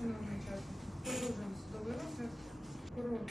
Шановні учасники, продовжуємо судовий розгляд. Прокурор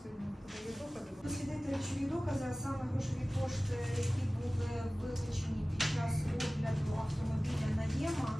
сьогодні подає докази. Дослідити речові докази, а саме грошові кошти, які були вилучені під час огляду автомобіля на ЄМА,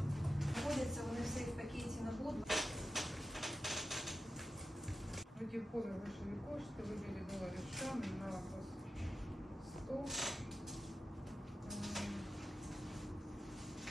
знаходяться вони все в пакеті набуду. Готівкові грошові кошти, вибілі доларів США, по 100. Ем,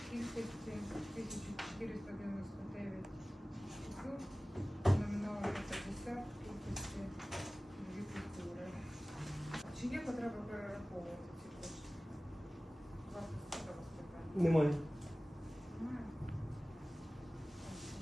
Кількості 1499 купюр, номінал по 50, кількості 2 купюри. Чи є потреба перераховувати ці кошти? Вас зараз питання. Немає. Немає?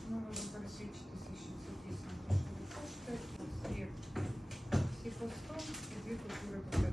Знову ви пересвідчитеся, що це дійсно грошові кошти. Всі, всі по 100 і дві купюри по 50.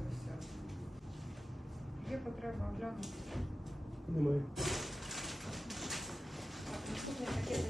Є потреба оглянути? Немає. Так, Наступний пакет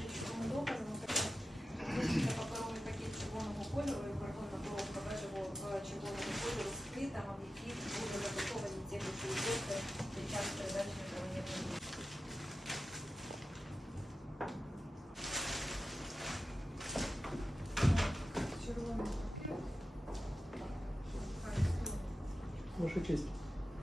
Ваша честь.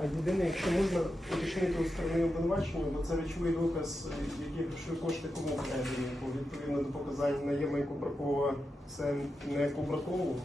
А єдине, якщо можна уточнити у сторони обвинувачення, бо це речовий доказ, які грошові кошти кому передані, бо відповідно до показань на Єма і Кубракова це не Кубракову,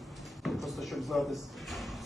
просто щоб знати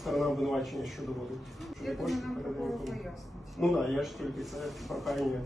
сторона обвинувачення, що доводить. Я думаю, нам передані кому. Ну так, я ж тільки це прохання.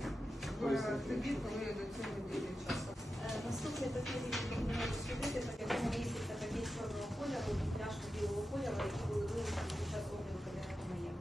Е, Тоді, коли до цього дійде час. Е, Наступний пакет, який пропоную дослідити, так як воно міститься пакет чорного кольору і пляшка білого кольору, які були вилучені під час огляду кабінету моєму.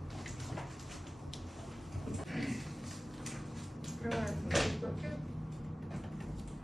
Відкривається цей пакет.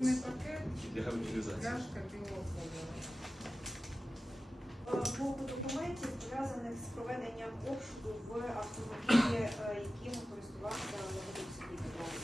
Не пакет, Для утилізації. пляшка білого кольору. Блоку документів пов'язаних з проведенням обшуку в автомобілі, яким користувався Леонід Сергій Петрович.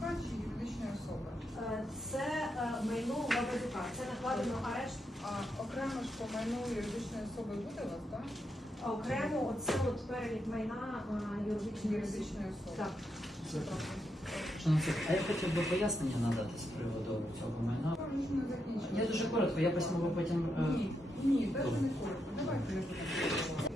Визика чи юридична особа? Е, Це е, майно Лабазюка, це накладено арешт. А окремо ж по майну юридичної особи буде у вас, так? А окремо оце от перелік майна е, юридичної особи. Юридичної особи. Так. А я хотів би пояснення надати з приводу цього майна. Закінчити. Я дуже коротко, я письмово потім. е, Ні, ні, навіть не коротко. Давайте не будемо.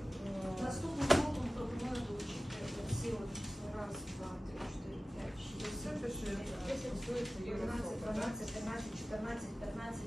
12, 13, 14, 15.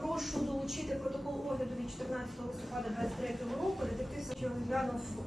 Прошу долучити протокол огляду від 14 листопада 2023 року. Детектив що розглянув е,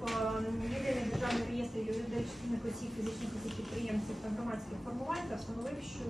єдиний державний реєстр юридичних осіб, фізичних осіб підприємців та громадських формувань та встановив, що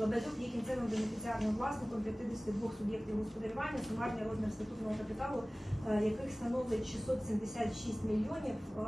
Лабезук є кінцевим бенефіціарним власником 52 суб'єктів господарювання, сумарний розмір статутного капіталу, е, яких становить 676 мільйонів е,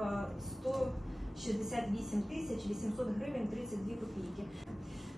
100 68 тисяч 800 гривень 32 копійки.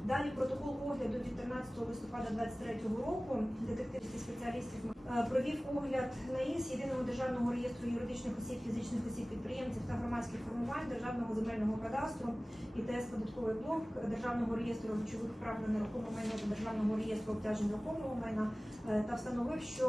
Далі протокол огляду від 13 листопада 2023 року Детективських спеціалістів е, провів огляд на іс єдиного державного реєстру юридичних осіб, фізичних осіб підприємств та громадських формувань, державного земельного кадастру, ІТС податковий блок, державного реєстру речових прав на нерухоме майно та державного реєстру обтяжень нерухомого майна е, та встановив, що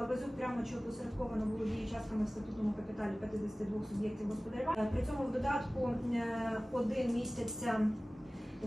Лабазюк прямо чи опосередковано володіє частками в статутному капіталі 52 суб'єктів господарювання. При цьому в додатку е, один місяця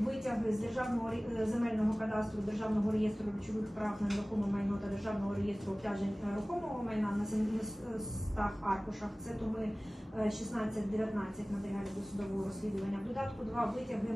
витяги з державного е, земельного кадастру, державного реєстру речових прав на нерухоме майно та державного реєстру обтяжень е, рухомого майна на 700 аркушах. Це томи е, 16-19 матеріалів досудового розслідування. В додатку два витяги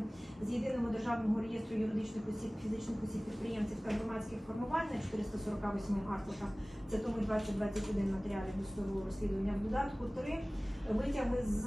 з єдиного державного реєстру юридичних осіб, фізичних осіб підприємців та громадських формувань на 448 аркушах. Це томи 20-21 матеріалів досудового розслідування. В додатку три витяги з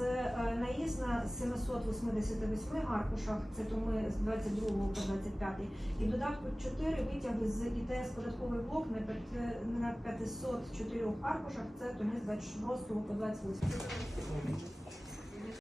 наїзд на 788 аркушах, це томи з 22 по 25, і в додатку 4 витяги з ІТС податковий блок на п'ят- на 504 аркушах, це томи з 26 по 28.